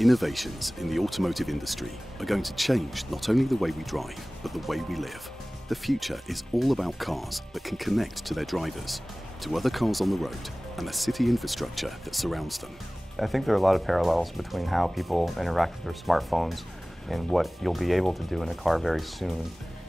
Innovations in the automotive industry are going to change not only the way we drive, but the way we live. The future is all about cars that can connect to their drivers, to other cars on the road, and the city infrastructure that surrounds them. I think there are a lot of parallels between how people interact with their smartphones and what you'll be able to do in a car very soon.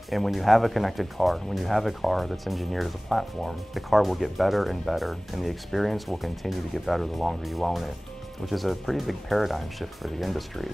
And when you have a connected car, when you have a car that's engineered as a platform, the car will get better and better, and the experience will continue to get better the longer you own it which is a pretty big paradigm shift for the industry.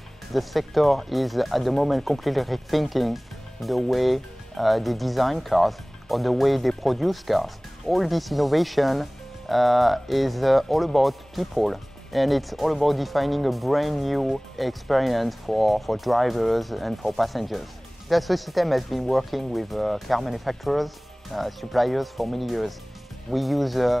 The sector is at the moment completely rethinking the way uh, they design cars or the way they produce cars. All this innovation uh, is uh, all about people and it's all about defining a brand new experience for, for drivers and for passengers. Dassault Systèmes has been working with uh, car manufacturers, uh, suppliers for many years we use a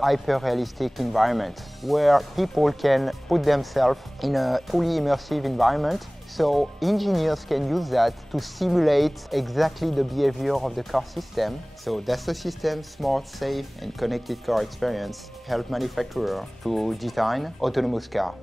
hyper-realistic environment where people can put themselves in a fully immersive environment so engineers can use that to simulate exactly the behavior of the car system. So Dassault Systèmes smart, safe and connected car experience help manufacturers to design autonomous car.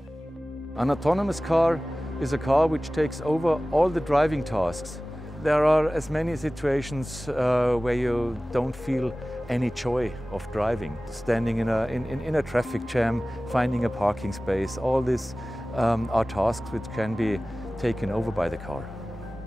An autonomous car is a car which takes over all the driving tasks there are as many situations uh, where you don't feel any joy of driving. Standing in a, in, in a traffic jam, finding a parking space, all these um, are tasks which can be taken over by the car.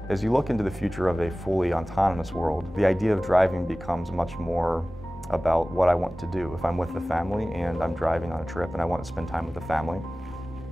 As you look into the future of a fully autonomous world, the idea of driving becomes much more about what I want to do. If I'm with the family and I'm driving on a trip and I want to spend time with the family,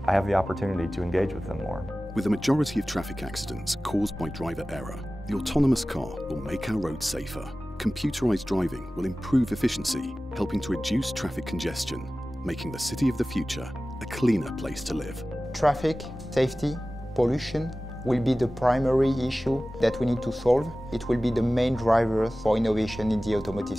I have the opportunity to engage with them more. With the majority of traffic accidents caused by driver error, the autonomous car will make our roads safer. Computerized driving will improve efficiency, helping to reduce traffic congestion, making the city of the future a cleaner place to live. Traffic, safety, pollution will be the primary issue that we need to solve. It will be the main driver for innovation in the automotive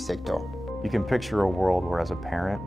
sector. You can picture a world where as a parent,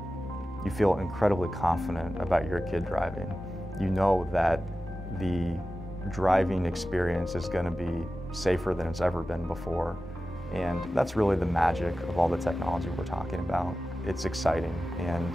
you feel incredibly confident about your kid driving. You know that the driving experience is going to be safer than it's ever been before. And that's really the magic of all the technology we're talking about. It's exciting and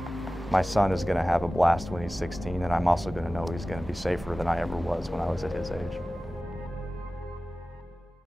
my son is going to have a blast when he's 16 and I'm also going to know he's going to be safer than I ever was when I was at his age.